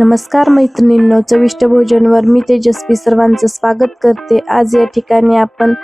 नमस्कार मैत्रिणींनो चविष्ट भोजनवर मी तेजस्वी सर्वांचं स्वागत करते. आज या ठिकाणी आपण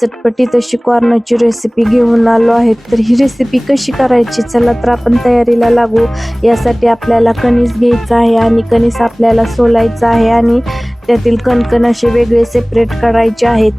चटपटीत अशी कॉर्नरची रेसिपी घेऊन आलो आहे. तर ही रेसिपी कशी करायची? चला तर आपण तयारीला लागू. यासाठी आपल्याला कणीस घ्यायचं आहे आणि कणीस आपल्याला सोलायचं आहे आणि त्यातील कणकण असे वेगळे सेपरेट करायचे आहेत.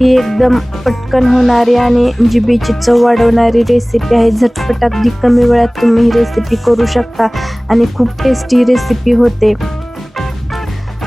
ही एकदम पटकन होणारी आणि जिबीची चव वाढवणारी रेसिपी आहे. झटपट अगदी कमी वेळात तुम्ही ही रेसिपी करू शकता आणि खूप टेस्टी रेसिपी होते.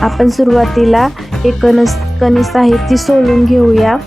आपण सुरुवातीला एक कणस कणीस आहे ती सोलून घेऊया.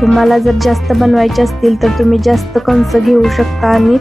तुम्हाला जर जास्त बनवायचे असतील तर तुम्ही जास्त कंस घेऊ शकता आणि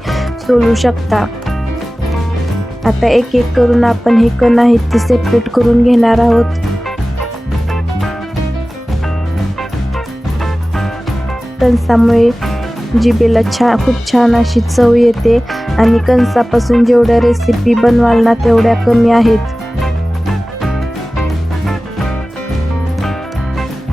सोलू शकता. आता एक एक करून आपण हे कण आहेत ते सेपरेट करून घेणार आहोत. कणसामुळे जिभेला छान खूप छान अशी चव येते आणि कणसापासून जेवढ्या रेसिपी बनवाल ना तेवढ्या कमी आहेत.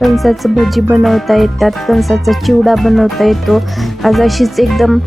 कणसाचं भजी बनवता येतात कणसाचा चिवडा बनवता येतो. आज अशीच एकदम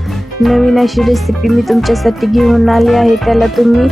नवीन अशी रेसिपी मी तुमच्यासाठी घेऊन आली आहे त्याला तुम्ही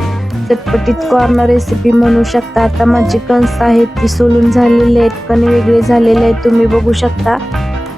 चटपटीत कॉर्नर रेसिपी म्हणू शकता. आता माझी कणस आहेत ती सोलून झालेले आहेत पण वेगळे झालेले आहेत तुम्ही बघू शकता.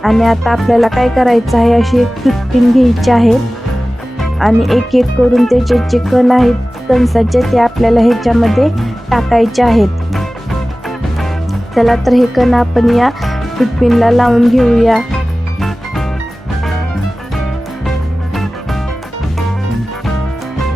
आणि आता आपल्याला काय करायचं आहे अशी एक टिप्पिन घ्यायची आहे. आणि एक एक करून त्याचे जे कण आहेत कणसाचे ते आपल्याला ह्याच्यामध्ये टाकायचे आहेत. चला तर हे कण आपण या टिप्पिनला लावून घेऊया.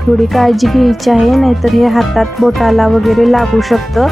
थोडी काळजी घ्यायची आहे नाहीतर हे हातात बोटाला वगैरे लागू शकतं.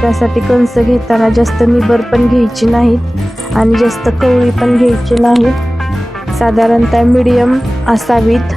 त्यासाठी कंस घेताना जास्त निबर पण घ्यायची नाहीत आणि जास्त कवळी पण घ्यायची नाहीत. साधारणतः मिडियम असावीत.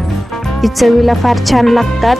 ती चवीला फार छान लागतात.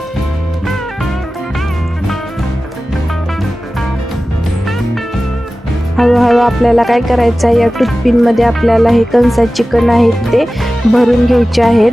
हळूहळू आपल्याला काय करायचं आहे या टूथपिनमध्ये आपल्याला हे कंसा चिकन आहेत ते भरून घ्यायचे आहेत.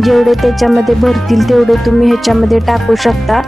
जेवढे त्याच्यामध्ये भरतील तेवढे तुम्ही ह्याच्यामध्ये टाकू शकता.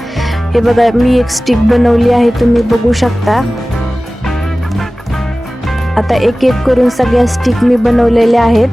हे बघा मी एक स्टिक बनवली आहे तुम्ही बघू शकता. आता एक एक करून सगळ्या स्टिक मी बनवलेल्या आहेत.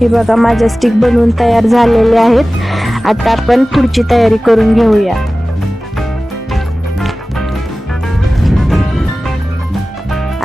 हे बघा माझ्या स्टिक बनवून तयार झालेले आहेत. आता आपण पुढची तयारी करून घेऊया.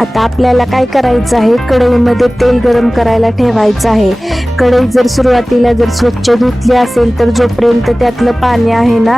आता आपल्याला काय करायचं आहे? कढईमध्ये तेल गरम करायला ठेवायचं आहे. कढई जर सुरुवातीला जर स्वच्छ धुतली असेल तर जोपर्यंत त्यातलं पाणी आहे ना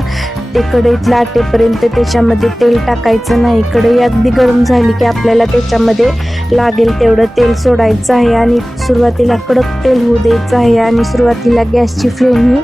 ते कढईत लाटेपर्यंत त्याच्यामध्ये तेल टाकायचं नाही. कढई अगदी गरम झाली की आपल्याला त्याच्यामध्ये लागेल तेवढं तेल सोडायचं आहे आणि सुरुवातीला कडक तेल होऊ द्यायचं आहे आणि सुरुवातीला गॅसची फ्लेम ही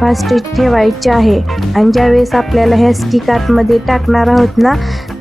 फास्ट ठेवायची आहे. आणि ज्यावेळेस आपल्याला ह्या स्टिक आतमध्ये टाकणार आहोत ना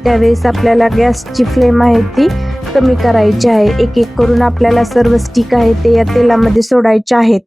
त्यावेळेस आपल्याला गॅसची फ्लेम आहे ती कमी करायची आहे. एक एक करून आपल्याला सर्व स्टिक आहे ते या तेलामध्ये सोडायचे आहेत.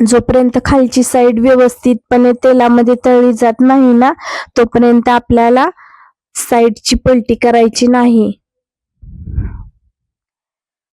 जोपर्यंत खालची साईड व्यवस्थितपणे तेलामध्ये तळली जात नाही ना तोपर्यंत आपल्याला साईडची पलटी करायची नाही.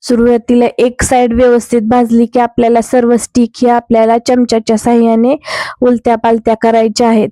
सुरुवातीला एक साइड व्यवस्थित भाजली की आपल्याला सर्व स्टिक ही आपल्याला चमच्याच्या साह्याने उलत्या पालत्या करायच्या आहेत.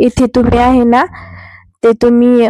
इथे तुम्ही आहे ना ते तुम्ही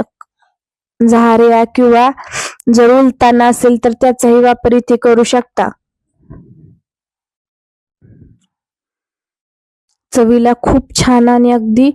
झाऱ्या किंवा जर उलताना असेल तर त्याचाही वापर इथे करू शकता. चवीला खूप छान आणि अगदी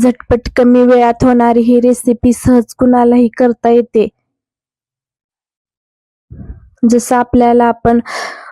झटपट कमी वेळात होणारी ही रेसिपी सहज कुणालाही करता येते. जसं आपल्याला आपण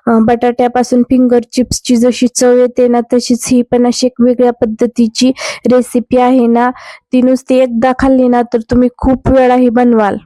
बटाट्यापासून फिंगर चिप्सची जशी चव येते ना तशीच ही पण अशी एक वेगळ्या पद्धतीची रेसिपी आहे ना. ती नुसती एकदा खाल्ली ना तर तुम्ही खूप वेळा ही बनवाल.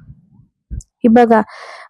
ही बघा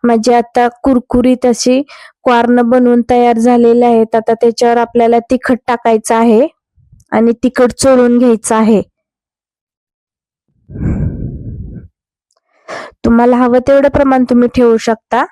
माझी आता कुरकुरीत अशी कॉर्न बनवून तयार झालेले आहेत. आता त्याच्यावर आपल्याला तिखट टाकायचं आहे आणि तिखट चोळून घ्यायचं आहे. तुम्हाला हवं तेवढं प्रमाण तुम्ही ठेवू शकता.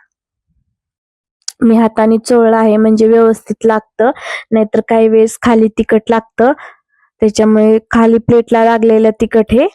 मी हाताने चोळलं आहे म्हणजे व्यवस्थित लागतं. नाहीतर काही वेळेस खाली तिखट लागतं. त्याच्यामुळे खाली प्लेटला लागलेलं तिखट हे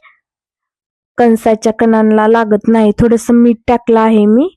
कणसाच्या कणांना लागत नाही. थोडस मीठ टाकलं आहे मी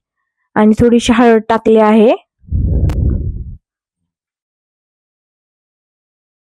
आणि थोडीशी हळद टाकली आहे.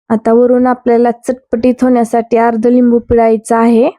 आता वरून आपल्याला चटपटीत होण्यासाठी अर्ध लिंबू पिळायचा आहे.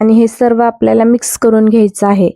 आणि हे सर्व आपल्याला मिक्स करून घ्यायचं आहे.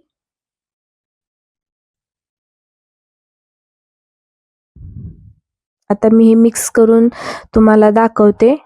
आता मी हे मिक्स करून तुम्हाला दाखवते.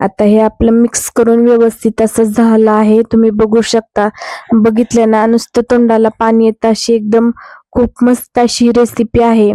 आता हे आपलं मिक्स करून व्यवस्थित असं झालं आहे. तुम्ही बघू शकता. बघितलं ना नुसतं तोंडाला पाणी येतं अशी एकदम खूप मस्त अशी रेसिपी आहे.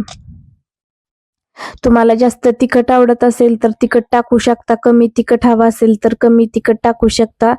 तुम्हाला जास्त तिखट आवडत असेल तर तिखट टाकू शकता. कमी तिखट हवा असेल तर कमी तिखट टाकू शकता.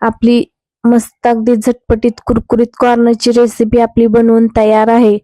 आपली मस्त अगदी झटपटीत कुरकुरीत कॉर्नरची रेसिपी आपली बनवून तयार आहे.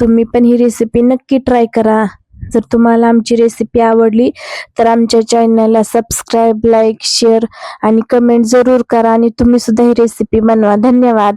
तुम्ही पण ही रेसिपी नक्की ट्राय करा. जर तुम्हाला आमची रेसिपी आवडली तर आमच्या चॅनलला सबस्क्राईब लाईक शेअर आणि कमेंट जरूर करा आणि तुम्ही सुद्धा ही रेसिपी बनवा. धन्यवाद.